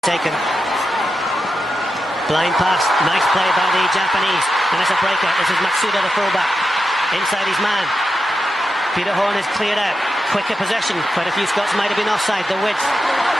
Taken. Blind pass. Nice play by the Japanese. And it's a breaker. This is Matsuda, the fullback. Inside his man. Peter Horne is cleared out. Quicker possession. Quite a few Scots might have been offside. The width.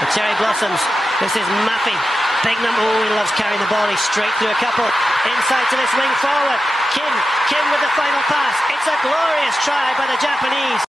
The cherry blossoms. This is Mafi. Big number. Oh, he loves carrying the ball. He's straight through a couple. Inside to this wing forward. Kim. Kim with the final pass. It's a glorious try by the Japanese.